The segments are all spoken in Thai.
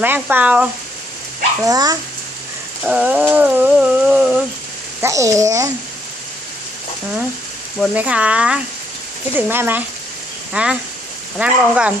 แม่งเปล่าเหรอเออจะเอ๋บ่นไหมคะ คิดถึงแม่ไหมฮะนั่งลงก่อน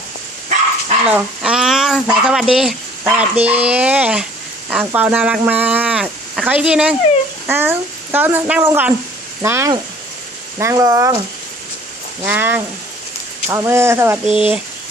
นั่งลงอ้าวไหนสวัสดี สวัสดีอ่างเปาน่ารักมากอะขออีกทีหนึงอ้าก็นั่งลงก่อน นั่ง นั่งลงนั่งขอมือสวัสดี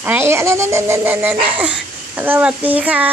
อะไรอีกนั่นนั่นนั่นนั่นนั่นนั่น สวัสดีค่ะ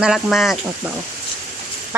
น่ารักมากอ่างเปาไป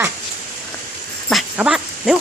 ไปกลับบ้านเร็ว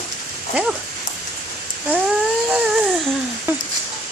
เร็ว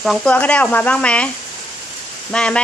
สองตัวก็ได้ออกมาบ้างไหมมาไหม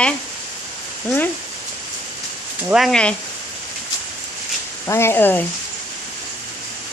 หืมอือว่าไง ว่าไงเอ่ย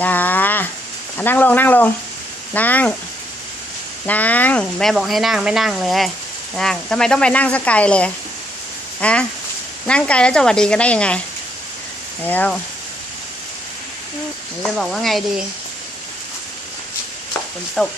จ้านั่งลงนั่งลง นั่ง นั่ง แม่บอกให้นั่งไม่นั่งเลย นั่งทำไมต้องไปนั่งสักไกลเลยฮะ นั่งไกลแล้วจะหวัดดีกันได้ยังไง แล้วหนูจะบอกว่าไงดีฝนตก